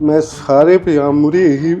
ਮੈਂ ਸਾਰੇ ਪੰਜਾਬ ਮੁਰੀ ਇਹੀ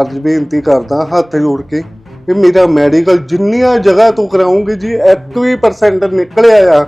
ਅਰਜ਼ ਬੇਨਤੀ ਕਰਦਾ ਹੱਥ ਜੋੜ ਕੇ ਕਿ ਮੇਰਾ ਮੈਡੀਕਲ ਜਿੰਨੀਆਂ ਜਗ੍ਹਾ ਤੋਂ ਕਰਾਉਂਗੇ ਜੀ 1% ਨਿਕਲਿਆ ਆ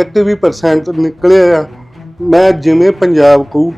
1% ਨਿਕਲਿਆ ਆ। ਮੈਂ ਜਿਵੇਂ ਪੰਜਾਬ ਕਹੂ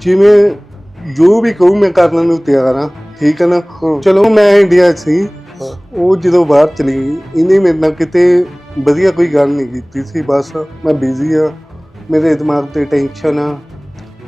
ਜਿਵੇਂ ਜੋ ਵੀ ਕਹੂ ਮੈਂ ਕਰਨ ਨੂੰ ਤਿਆਰ ਆ ਠੀਕ ਹੈ ਨਾ। ਚਲੋ ਮੈਂ ਇੰਡੀਆ ਸੀ ਉਹ ਜਦੋਂ ਬਾਹਰ ਚਲੀ ਗਈ ਇਹਨੇ ਮੇਰੇ ਨਾਲ ਕਿਤੇ ਵਧੀਆ ਕੋਈ ਗੱਲ ਨਹੀਂ ਕੀਤੀ ਸੀ ਬਸ ਮੈਂ ਬਿਜ਼ੀ ਆ ਮੇਰੇ ਦਿਮਾਗ ਤੇ ਟੈਨਸ਼ਨ ਆ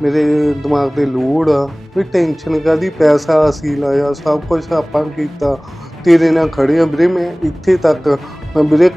ਮੇਰੇ ਦਿਮਾਗ ਤੇ ਲੋਡ ਆ ਵੀ ਟੈਨਸ਼ਨ ਕਾਦੀ ਪੈਸਾ ਅਸੀਂ ਲਾਇਆ, ਸਭ ਕੁਝ ਆਪਾਂ ਕੀਤਾ, ਤੇਰੇ ਨਾਲ ਖੜੇ ਆ ਵੀਰੇ, ਮੈਂ ਇੱਥੇ ਤੱਕ ਮੈਂ ਵੀਰੇ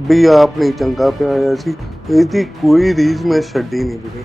ਵੀ ਆਪ ਨਹੀਂ ਚੰਗਾ ਪਿਆ ਸੀ, ਇਹਦੀ ਕੋਈ ਰੀਜ਼ ਮੈਂ ਛੱਡੀ ਨਹੀਂ ਵੀਰੇ।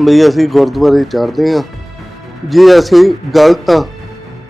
ਬਈ ਅਸੀਂ ਗੁਰਦੁਆਰੇ ਚੜ੍ਹਦੇ ਆ, ਜੇ ਅਸੀਂ ਗਲਤ ਆ,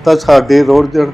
ਤਾਂ ਸਾਡੇ ਰੁੜ ਜਾਣ।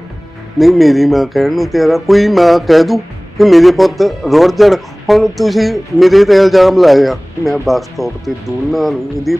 ਨਹੀਂ, ਮੇਰੀ ਮਾਂ ਕਹਿਣ ਨੂੰ ਤੇਰਾ ਕੋਈ ਮਾਂ ਕਹਿ ਦੂ ਕਿ ਮੇਰੇ ਪੁੱਤ ਰੁੜ ਜਾਣ ਹੁਣ ਤੁਸੀਂ ਮੇਰੇ ਤੇ ਇਲਜ਼ਾਮ ਲਾਇਆ ਮੈਂ ਬੱਸ ਸਟਾਪ ਤੇ ਦੋਨਾਂ ਨੂੰ ਇਹਦੀ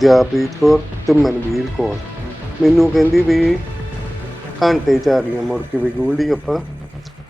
ਦਿਆਪ੍ਰੀਤ ਕੌਰ ਤੇ ਮਨਵੀਰ ਕੌਰ। ਮੈਨੂੰ ਕਹਿੰਦੀ ਵੀ ਘੰਟੇ ਚ ਆ ਗਈਆਂ ਮੁੜ ਕੇ ਵੀ ਗੋਲਡੀ ਆਪਾਂ,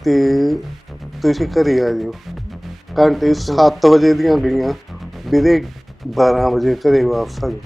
ਤੇ ਤੁਸੀਂ ਘਰੇ ਆ ਜਿਓ। ਘੰਟੇ 7 ਵਜੇ ਦੀਆਂ ਗਈਆਂ, ਵੀਰੇ 12 ਵਜੇ ਘਰੇ ਵਾਪਸ ਆ ਗਏ